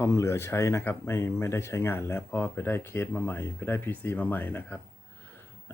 คอมเหลือใช้นะครับ ไม่ไม่ได้ใช้งานแล้วเพราะไปได้เคสมาใหม่ ไปได้ PC มาใหม่นะครับ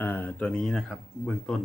อ่าตัวนี้นะครับเบื้องต้น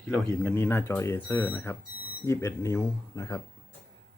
ที่เราเห็นกันนี่หน้าจอเอเซอร์นะครับ21นิ้วนะครับ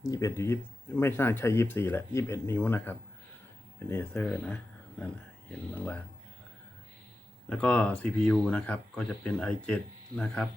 21หรือ20ไม่ใช่ใช่24แหละ21นิ้วนะครับ เป็นเอเซอร์นะนั่นเห็นล่างๆแล้วก็ CPU นะครับก็จะเป็น i7 นะครับ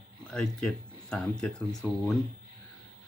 i7 3700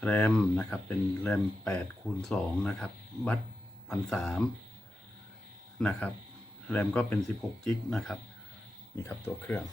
แรมนะครับ เป็นแรม8คูณ2นะครับ บัตพันสามนะครับ แรมก็เป็น 16กิกนะครับ นี่ครับตัวเครื่อง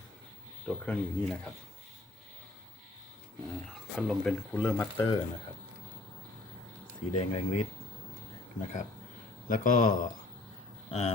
ตัวเครื่องอยู่นี่นะครับพัดลมเป็นคูลเลอร์มัตเตอร์นะครับ สีแดงแรงฤทธิ์นะครับ แล้วก็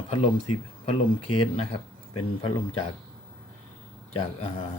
พัดลมสีพัดลมเคสนะครับ เป็นพัดลมจากจากา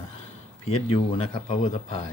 PSU นะครับ Power Supply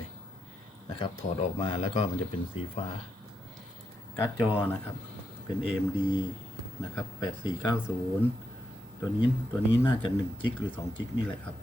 นะครับ ถอดออกมาแล้วก็มันจะเป็นสีฟ้า การ์ดจอนะครับ เป็น AMD นะครับ 8490 ตัวนี้ตัวนี้น่าจะ1จิกหรือ2จิกนี่แหละครับ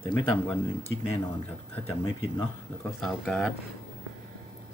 แต่ไม่ต่ำกว่า1จิกแน่นอนครับ ถ้าจำไม่ผิดเนาะ แล้วก็ซาวการ์ด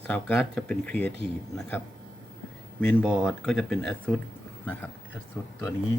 ซาวการ์ดจะเป็น Creative นะครับเมนบอร์ดก็จะเป็น ASUS นะครับ ASUS ตัวนี้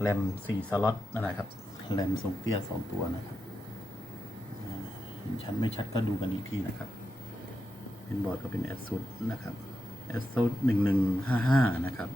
แรม4สล็อตน่ะครับแรมทรงเตี้ย 2 ตัวนะครับ ชัดไม่ชัดก็ดูกันอีกทีนะครับ เป็นบอร์ดก็เป็นแอสซูดนะครับแอสซูดหนึ่งหนึ่งห้าห้านะครับ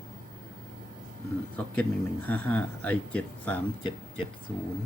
ซ็อกเก็ตหนึ่งหนึ่งห้าห้าไอเจ็ดสามเจ็ดเจ็ดศูนย์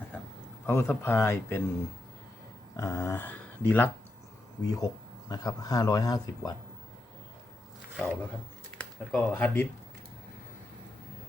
นะครับ power supply เป็นดีลักวีหกนะครับห้าร้อยห้าสิบวัตต์เก่าแล้วครับ แล้วก็ฮาร์ดดิส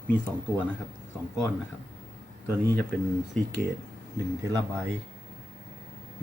มีสองตัวนะครับสองก้อนนะครับ ตัวนี้จะเป็นซีเกตหนึ่งเทราไบต์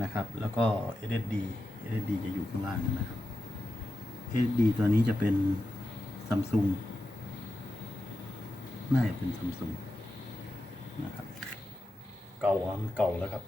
นะครับ แล้วก็ SSD SSD จะอยู่ข้างล่างนะครับ SSD ตัวนี้จะเป็น Samsung น่าจะเป็น Samsung นะครับเก่าอะมันเก่าแล้วครับ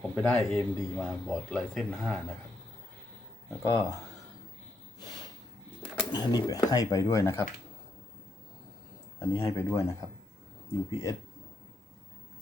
ผมไปได้ AMD มาบอร์ดไ y เ e น5นะครับ แล้วก็อันนี้ให้ไปด้วยนะครับ อันนี้ให้ไปด้วยนะครับ UPS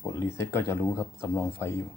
กดรีเซ็ตก็จะรู้ครับ สำรองไฟอยู่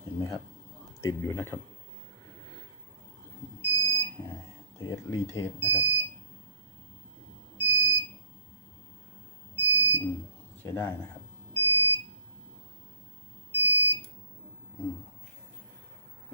เห็นไหมครับ ติดอยู่นะครับเทสรีเทสนะครับอืมใช้ได้นะครับ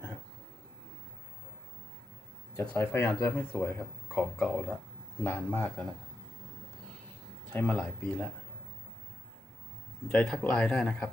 นะครับ จัดสายไฟอาจจะไม่สวยครับ ของเก่าแล้วนานมากแล้วนะครับ ใช้มาหลายปีแล้ว ใจทักไลน์ได้นะครับ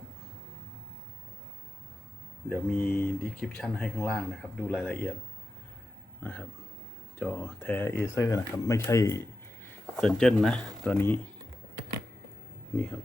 เดี๋ยวมีดีคริปชันให้ข้างล่างนะครับ ดูรายละเอียดนะครับ จอแท้เอเซอร์นะครับ ไม่ใช่เซนเจนนะ ตัวนี้ นี่ครับ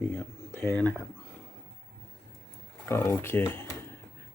นี่ครับ แท้นะครับ ก็โอเค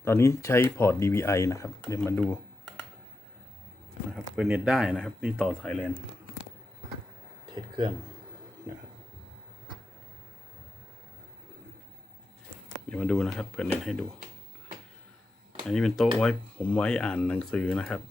ตอนนี้ใช้พอร์ต DVI นะครับ เดี๋ยวมาดูนะครับเปิดเน็ตได้นะครับ นี่ต่อสายแลนเทสเครื่องนะครับ เดี๋ยวมาดูนะครับ เปิดเน็ตให้ดู อันนี้เป็นโต๊ะไว้ ผมไว้อ่านหนังสือนะครับ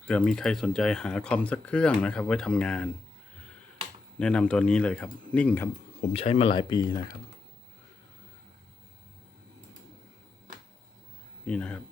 เผื่อมีใครสนใจหาคอมสักเครื่องนะครับ ไว้ทำงาน แนะนำตัวนี้เลยครับ นิ่งครับ ผมใช้มาหลายปีนะครับ นี่นะครับ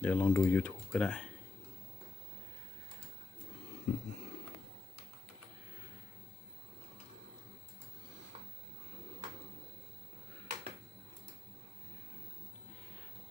เดี๋ยวลองดู YouTube ก็ได้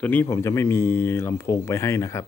ตัวนี้ผมจะไม่มีลำโพงไปให้นะครับ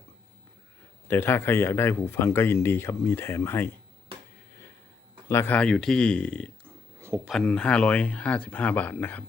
แต่ถ้าใครอยากได้หูฟังก็ยินดีครับ มีแถมให้ ราคาอยู่ที่หกพันห้าร้อยห้าสิบห้าบาทนะครับ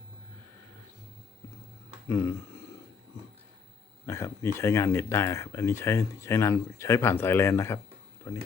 อืม นะครับ นี่ใช้งานเน็ตได้นะครับ อันนี้ใช้ใช้นานใช้ผ่านสายแลนนะครับ ตัวนี้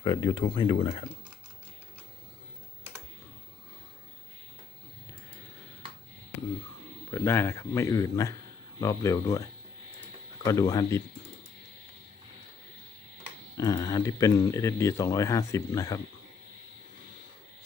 เปิด YouTube ให้ดูนะครับ เปิดได้นะครับ ไม่อื่นนะ รอบเร็วด้วย ก็ดูฮาร์ดดิสอ่าฮาร์ดดิสเป็น SSD สองร้อยห้าสิบนะครับ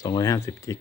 สองร้อยห้าสิบจิก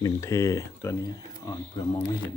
หนึ่งเทตัวนี้อ่อนเผื่อมองไม่เห็น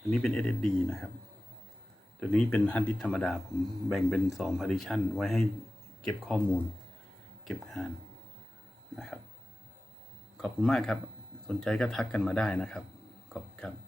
อันนี้เป็น SSD นะครับ ตัวนี้เป็นฮาร์ดดิสธรรมดา ผมแบ่งเป็นสอง partition ไว้ให้ เก็บข้อมูล เก็บงานนะครับ ขอบคุณมากครับ สนใจก็ทักกันมาได้นะครับ ขอบคุณครับ